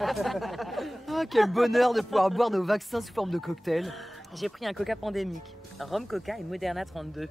Ah, quel bonheur de pouvoir boire nos vaccins sous forme de cocktail. J'ai pris un coca pandémique. Rhum coca et Moderna 32.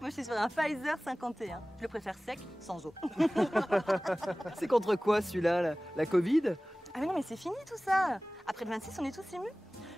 Moi, je suis sur un Pfizer 51. Je le préfère sec, sans eau. C'est contre quoi celui-là la, la Covid? Ah mais non, mais c'est fini tout ça. Après le 26, on est tous émus.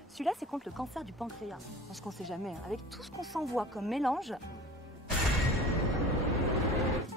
Celui-là, c'est contre le cancer du pancréas. Parce qu'on sait jamais, hein. avec tout ce qu'on s'envoie comme mélange,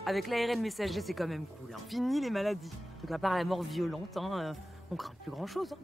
Avec l'ARN messager, c'est quand même cool. hein. Fini les maladies. Donc à part la mort violente, hein, euh, on craint plus grand chose.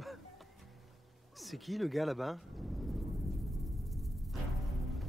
C'est qui le gars là-bas?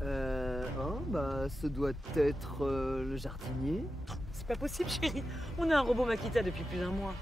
Euh, hein, bah, ce doit être euh, le jardinier. C'est pas possible, chérie. On a un robot Makita depuis plus d'un mois.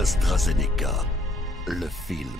AstraZeneca, le film.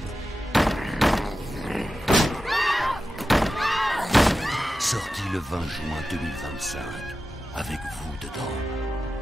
Sorti le 20 juin 2025, avec vous dedans.